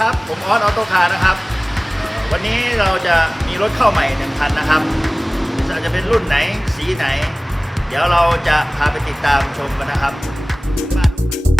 ครับ ผมออสออโต้คาร์นะครับ วันนี้เราจะมีรถเข้าใหม่หนึ่งคันนะครับอาจจะเป็นรุ่นไหนสีไหน เดี๋ยวเราจะพาไปติดตามชมกันนะครับ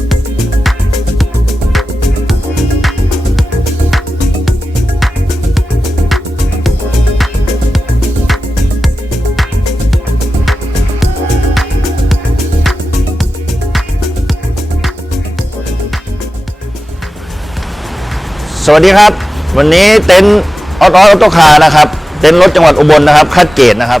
สวัสดีครับ วันนี้เต็นท์ออโต้ออโตคาร์นะครับ เต็นท์รถจังหวัดอุบลนะครับคัดเกตนะครับ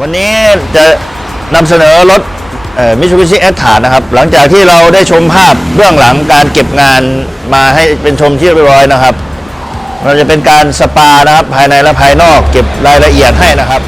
วันนี้จะนำเสนอรถมิชูบิชิแอตฐานนะครับ หลังจากที่เราได้ชมภาพเบื้องหลังการเก็บงานมาให้เป็นชมที่เรียบร้อยนะครับเราจะเป็นการสปานะครับภายในและภายนอกเก็บรายละเอียดให้นะครับ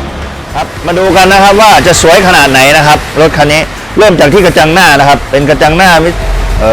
ครับ มาดูกันนะครับว่าจะสวยขนาดไหนนะครับ รถคันนี้เริ่มจากที่กระจังหน้านะครับ เป็นกระจังหน้า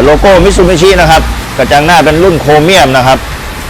โลโก้มิซูบิชินะครับ กระจังหน้าเป็นรุ่นโครเมียมนะครับ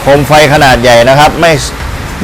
โคมไฟขนาดใหญ่นะครับ ไม่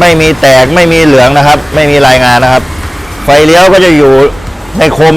ไม่มีแตกไม่มีเหลืองนะครับ ไม่มีรายงานนะครับ ไฟเลี้ยวก็จะอยู่ในโคม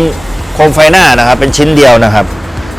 โคมไฟหน้านะครับ เป็นชิ้นเดียวนะครับ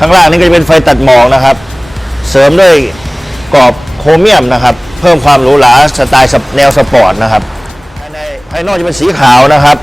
ข้างล่างนี่ก็จะเป็นไฟตัดหมอกนะครับ เสริมด้วยกรอบโครเมียมนะครับ เพิ่มความหรูหราสไตล์แนวสปอร์ตนะครับภายในภายนอกจะเป็นสีขาวนะครับ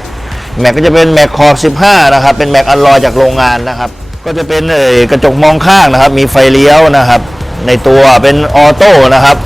แม็กก็จะเป็นแม็กขอบ15 นะครับ เป็นแม็กอัลลอยจากโรงงานนะครับ ก็จะเป็นกระจกมองข้างนะครับ มีไฟเลี้ยวนะครับ ในตัวเป็นออโต้นะครับ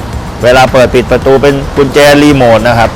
เวลาเปิดปิดประตูเป็นกุญแจรีโมทนะครับ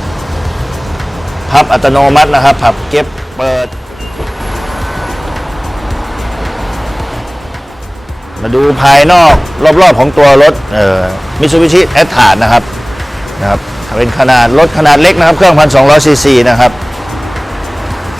พับอัตโนมัตินะครับ พับเก็บเปิด มาดูภายนอกรอบๆของตัวรถมิซูบิชิแอตทานนะครับนะครับเป็นขนาดรถขนาดเล็กนะครับ เครื่องพันสองซีซีนะครับ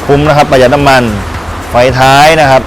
คุ้มนะครับประหยัดน้ำมันไฟท้ายนะครับ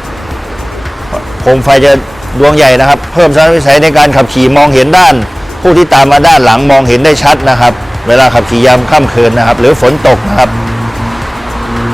โคมไฟจะ ดวงใหญ่นะครับ เพิ่มสัญวิสัยในการขับขี่มองเห็นด้าน ผู้ที่ตามมาด้านหลังมองเห็นได้ชัดนะครับ เวลาขับขี่ยามค่ำคืนนะครับ หรือฝนตกนะครับ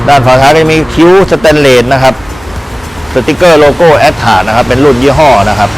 ด้านฝาท้ายก็จะมีคิ้วสแตนเลสนะครับสติกเกอร์โลโก้แอดฐานนะครับ เป็นรุ่นยี่ห้อนะครับ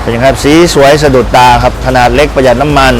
เป็นยังครับสีสวยสะดุดตาครับ ขนาดเล็กประหยัดน้ำมัน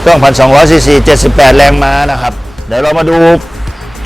เครื่องพันสองร้อยซีซีเจ็ดสิบแปดแรงม้านะครับ เดี๋ยวเรามาดู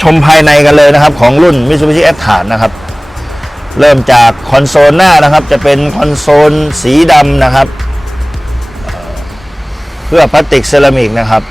ชมภายในกันเลยนะครับ ของรุ่น Mitsubishi a t t a นะครับ เริ่มจากคอนโซลหน้านะครับ จะเป็นคอนโซลสีดำนะครับเพื่อพลาสติกเซรามิกนะครับ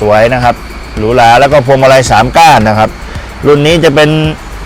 สวยนะครับหรูหราแล้วก็พวงมาลัย3ก้านนะครับ รุ่นนี้จะเป็น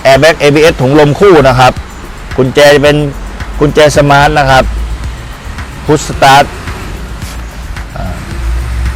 Airbag ABS ถุงลมคู่นะครับกุญแจจะเป็นกุญแจสมาร์ทนะครับพุชสตาร์ท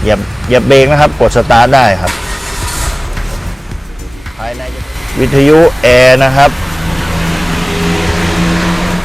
เหยียบเหยียบเบรกนะครับ กดสตาร์ทได้ครับ วิทยุแอร์นะครับ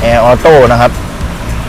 แอร์ออโต้นะครับ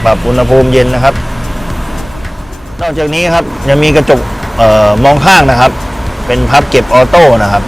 ปรับอุณหภูมิเย็นนะครับ นอกจากนี้ครับยังมีกระจกเออมองข้างนะครับ เป็นพับเก็บออโต้นะครับ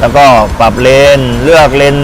แล้วก็ปรับเลนเลือกเลน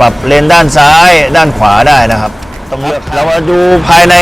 ปรับเลนด้านซ้าย ด้านขวาได้นะครับต้องเลือกเรามาดูภายใน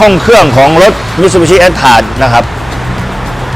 ห้องเครื่องของรถ Mitsubishi a t t a นะครับ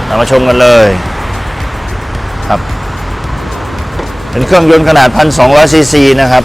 เรามาชมกันเลยครับ เป็นเครื่องยนต์ขนาด 1,200ซีซีนะครับ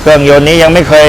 เครื่องยนต์นี้ยังไม่เคย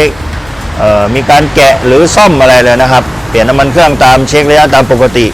เมีการแกะหรือซ่อมอะไรเลยนะครับ เปลี่ยนน้ำมันเครื่องตามเช็คระยะตามปกติ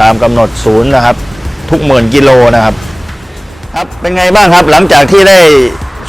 ตามกำหนดศูนย์นะครับ ทุกหมื่นกิโลนะครับ ครับ เป็นไงบ้างครับ หลังจากที่ได้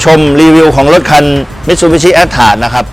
ชมรีวิวของรถคัน Mitsubishi a t t a นะครับ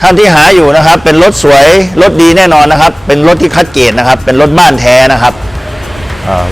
ท่านที่หาอยู่นะครับ เป็นรถสวย รถดีแน่นอนนะครับ เป็นรถที่คัดเกรดนะครับ เป็นรถบ้านแท้นะครับ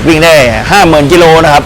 วิ่งได้ 50,000กิโลนะครับ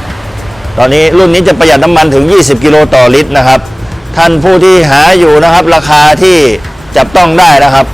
ตอนนี้รุ่นนี้จะประหยัดน้ำมันถึง 20 กิโลต่อลิตรนะครับ ท่านผู้ที่หาอยู่นะครับ ราคาที่จับต้องได้นะครับ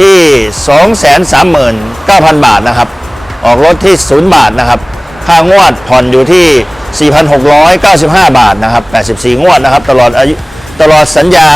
ที่ 239,000 บาทนะครับ ออกรถที่ 0 บาทนะครับ ค่างวดผ่อนอยู่ที่ 4,695 บาทนะครับ 84 งวดนะครับ ตลอดอายุตลอดสัญญา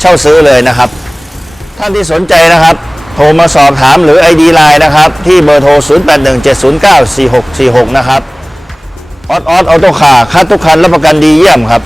เช่าซื้อเลยนะครับ ท่านที่สนใจนะครับ โทรมาสอบถามหรือ ID Line นะครับ ที่เบอร์โทร 0817094646 นะครับ ออสออสออโต้คาร์คัดทุกคันรับประกันดีเยี่ยมครับ